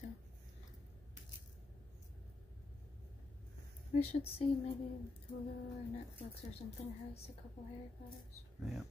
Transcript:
to. We should see maybe Hulu or Netflix or something has a couple Harry Potters. Yeah.